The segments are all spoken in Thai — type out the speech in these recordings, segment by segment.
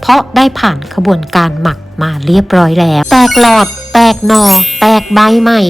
เพราะได้ผ่านขบวนการหมักมาเรียบร้อยแล้ว แตกหลอด แตกหนอ แตกใบใหม่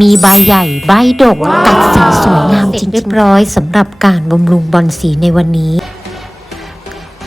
มีใบใหญ่ใบดกกัดสีสวยงามจริงๆเรียบร้อยสำหรับการบำรุงบอลสีในวันนี้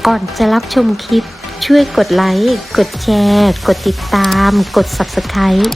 ก่อนจะรับชมคลิป ช่วยกดไลค์ กดแชร์ กดติดตาม กด Subscribe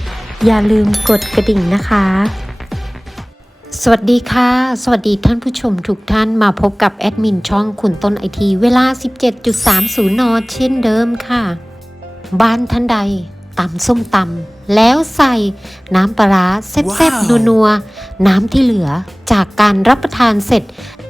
อย่าลืมกดกระดิ่งนะคะ สวัสดีค่ะ สวัสดีท่านผู้ชมทุกท่านมาพบกับแอดมินช่องคุณต้นไอที เวลา 17.30 น เช่นเดิมค่ะ บ้านท่านใดตำส้มตำแล้วใส่น้ำปลาร้าแซ่บว้าวๆนัวๆ น้ำที่เหลือจากการรับประทานเสร็จ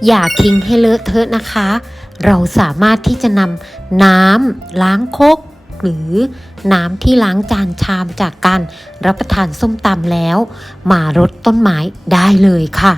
อย่าทิ้งให้เลอะเทอะนะคะ เราสามารถที่จะนำน้ำล้างครก หรือน้ำที่ล้างจานชามจากการรับประทานส้มตำแล้ว มารดต้นไม้ได้เลยค่ะ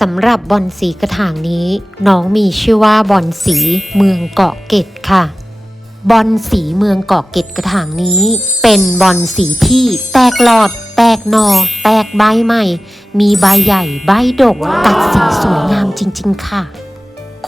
สำหรับบอนสีกระถางนี้ น้องมีชื่อว่าบอนสีเมืองเกาะเกร็ดค่ะบอนสีเมืองเกาะเกร็ดกระถางนี้ เป็นบอนสีที่แตกหลอด แตกนอ แตกใบใหม่ มีใบใหญ่ใบดกกัดสีสวยงามจริง ๆ ค่ะ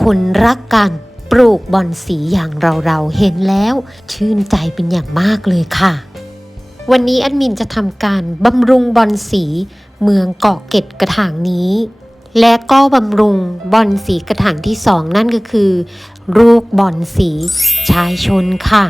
คนรักการ ปลูกบอนสีอย่างเราๆเห็นแล้ว ชื่นใจเป็นอย่างมากเลยค่ะ วันนี้แอดมินจะทำการบำรุงบอนสีเมืองเกาะเก็ดกระถางนี้ และก็บำรุงบอนสีกระถางที่สองนั่นก็คือ ลูกบอนสีชายชนค่ะ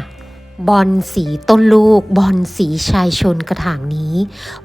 บอนสีต้นลูกบอนสีชายชนกระถางนี้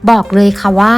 บอกเลยค่ะว่า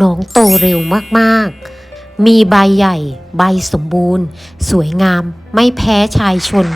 น้องโตเร็วมากๆ มีใบใหญ่ ใบสมบูรณ์ สวยงาม ไม่แพ้ชายชน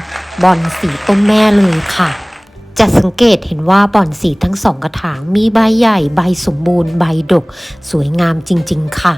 บอนสีต้นแม่เลยค่ะ จะสังเกตเห็นว่าบอนสีทั้งสองกระถาง มีใบใหญ่ ใบสมบูรณ์ ใบดก สวยงามจริง ๆ ค่ะ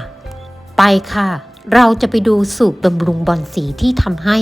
ไปค่ะ เราจะไปดูสูตรบำรุงบอนสีที่ทำให้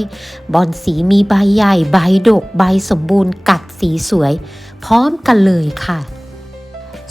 บอนสีมีใบใหญ่ ใบดก ใบสมบูรณ์ กัดสีสวย พร้อมกันเลยค่ะ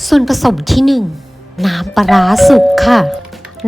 ส่วนผสมที่ 1 น้ำปลาร้าสุกค่ะ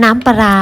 น้ำปลา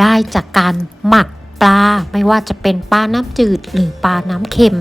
ได้จากการหมักปลาไม่ว่าจะเป็นปลาน้ำจืดหรือปลาน้ำเค็ม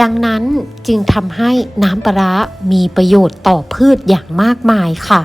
ดังนั้นจึงทำให้น้ำปลามีประโยชน์ต่อพืชอย่างมากมายค่ะ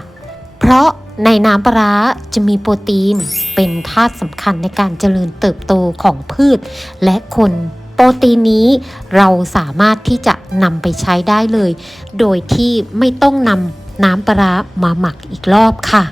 เพราะในน้ำปลาจะมีโปรตีนเป็นธาตุสำคัญในการเจริญเติบโตของพืช และคนโปรตีนนี้เราสามารถที่จะนำไปใช้ได้เลย โดยที่ไม่ต้องนำน้ำปลามาหมักอีกรอบค่ะ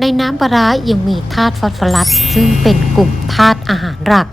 ในน้ำปลาร้ยังมีธาตุฟอสฟอรัส ซึ่งเป็นกลุ่มธาตุอาหารหลัก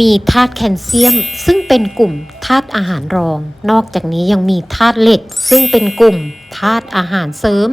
มีธาตุแคลเซียม ซึ่งเป็นกลุ่มธาตุอาหารรอง นอกจากนี้ยังมีธาตุเหล็ก ซึ่งเป็นกลุ่มธาตุอาหารเสริม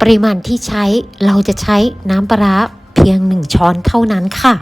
ปริมาณที่ใช้เราจะใช้น้ำปลาร้เพียง1ช้อนเท่านั้นค่ะ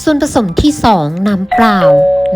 ส่วนผสมที่ 2 น้ำเปล่า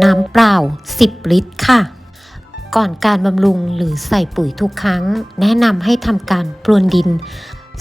น้ำเปล่า 10 ลิตรค่ะก่อนการบำรุงหรือใส่ปุ๋ยทุกครั้ง แนะนำให้ทำการพรวนดิน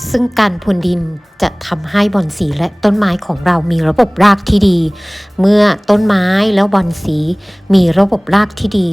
ซึ่งการพรวนดินจะทำให้บอนสีและต้นไม้ของเรามีระบบรากที่ดี เมื่อต้นไม้แล้วบอนสีมีระบบรากที่ดี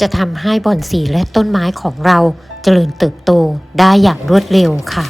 จะทำให้บอนสีและต้นไม้ของเราเจริญเติบโตได้อย่างรวดเร็วค่ะ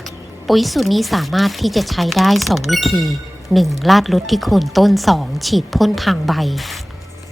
ปุ๋ยสูตรนี้สามารถที่จะใช้ได้ 2 วิธี 1. ลาดลดที่โคนต้น 2. ฉีดพ่นทางใบ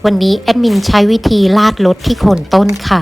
วันนี้แอดมินใช้วิธีลาดลดที่โคนต้นค่ะ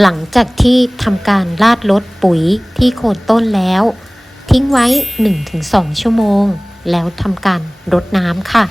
หลังจากที่ทำการลาดลดปุ๋ยที่โคนต้นแล้ว ทิ้งไว้ 1-2 ชั่วโมง แล้วทำการรดน้ำค่ะ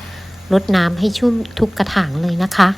รดน้ำให้ชุ่มทุกกระถางเลยนะคะ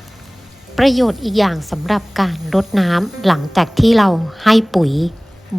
ประโยชน์อีกอย่างสำหรับการรดน้ำหลังจากที่เราให้ปุ๋ย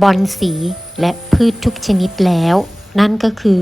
บอนสีและพืชทุกชนิดแล้ว นั่นก็คือ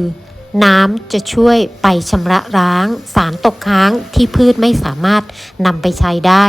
น้ำจะช่วยไปชำระล้าง สารตกค้างที่พืชไม่สามารถนำไปใช้ได้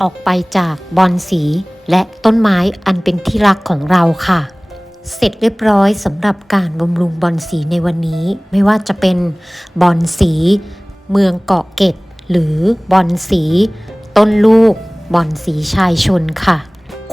ออกไปจากบอนสี และต้นไม้อันเป็นที่รักของเราค่ะ เสร็จเรียบร้อยสำหรับการบำรุงบอนสีในวันนี้ ไม่ว่าจะเป็นบอนสี เมืองเกาะเกร็ดหรือบอนสี ต้นลูกบอนสีชายชนค่ะ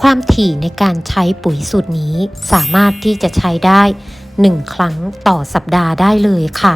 ความถี่ในการใช้ปุ๋ยสูตรนี้สามารถที่จะใช้ได้ 1 ครั้งต่อสัปดาห์ได้เลยค่ะ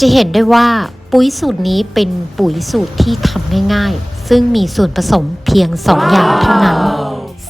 จะเห็นได้ว่าปุ๋ยสูตรนี้เป็นปุ๋ยสูตรที่ทำง่าย ซึ่งมีส่วนผสมเพียง 2 อย่างเท่านั้น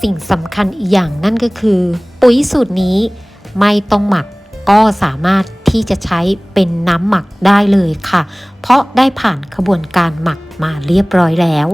สิ่งสำคัญอีกอย่างนั่นก็คือ ปุ๋ยสูตรนี้ไม่ต้องหมักก็สามารถที่จะใช้เป็นน้ำหมักได้เลยค่ะ เพราะได้ผ่านขบวนการหมักมาเรียบร้อยแล้ว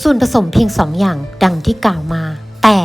ส่วนผสมเพียง 2 อย่างดังที่กล่าวมา แต่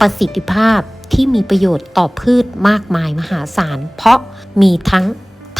ประสิทธิภาพที่มีประโยชน์ต่อพืชมากมายมหาศาล เพราะมีทั้ง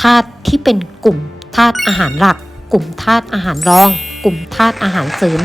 ธาตุที่เป็นกลุ่มธาตุอาหารหลัก กลุ่มธาตุอาหารรอง กลุ่มธาตุอาหารเสริม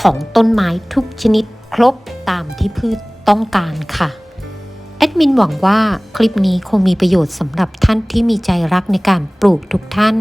ของต้นไม้ทุกชนิดครบตามที่พืชต้องการค่ะ แอดมินหวังว่าคลิปนี้คงมีประโยชน์สำหรับท่านที่มีใจรักในการปลูกทุกท่าน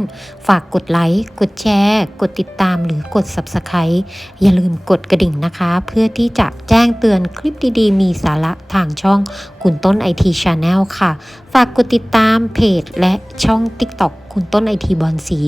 ฝากกดไลค์ กดแชร์ กดติดตามหรือกด Subscribe อย่าลืมกดกระดิ่งนะคะ เพื่อที่จะแจ้งเตือนคลิปดีๆ มีสาระทางช่องคุณต้น IT Channel ค่ะ ฝากกดติดตามเพจและช่อง TikTok คุณต้นไอทีบอลสี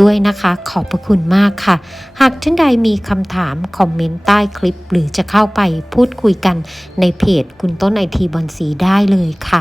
ด้วยนะคะ ขอบพระคุณมากค่ะ หากท่านใดมีคำถาม คอมเมนต์ใต้คลิป หรือจะเข้าไปพูดคุยกันในเพจคุณต้นไอทีบอลสีได้เลยค่ะ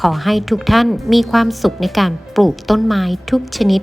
ขอให้ทุกท่านมีความสุขในการปลูกต้นไม้ทุกชนิด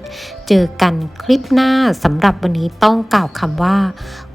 เจอกันคลิปหน้าสำหรับวันนี้ต้องกล่าวคำว่า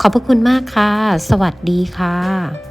ขอบพระคุณมากค่ะ สวัสดีค่ะ